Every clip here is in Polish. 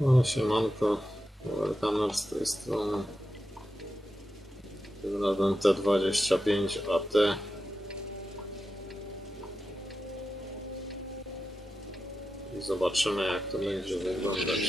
No, siemanko, Warhammer z tej strony. Tym razem T25AT. I zobaczymy jak to będzie wyglądać.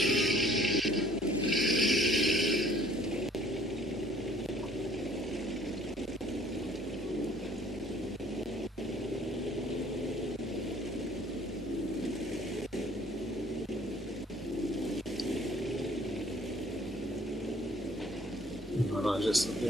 Na razie sobie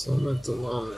Co my tu mamy?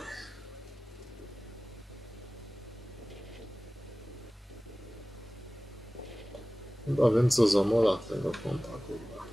Chyba wiem co zamola tego kompa, kurwa.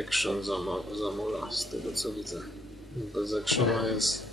Action zamo- zamola, z tego co widzę. Bez actiona jest...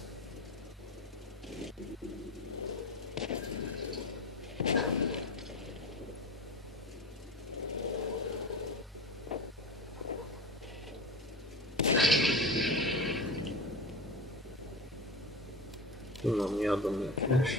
Tu nam jadą jakieś.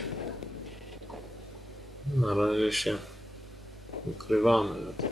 Na razie się ukrywamy. tak.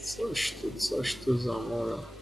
Coś tu, coś tu zamora.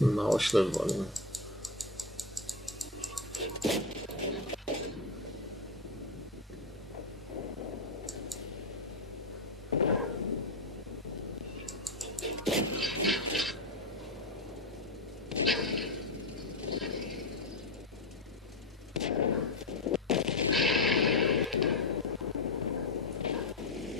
Mało śledowany.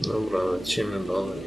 Dobra, lecimy dalej.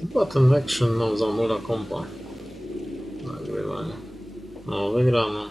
Chyba ten action nam zamula kompa. Nagrywanie. No, wygrano.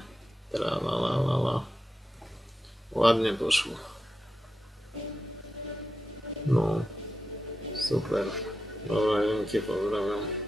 Tra la la la la. Ładnie poszło. No. Super. Dobra, dzięki, pozdrawiam.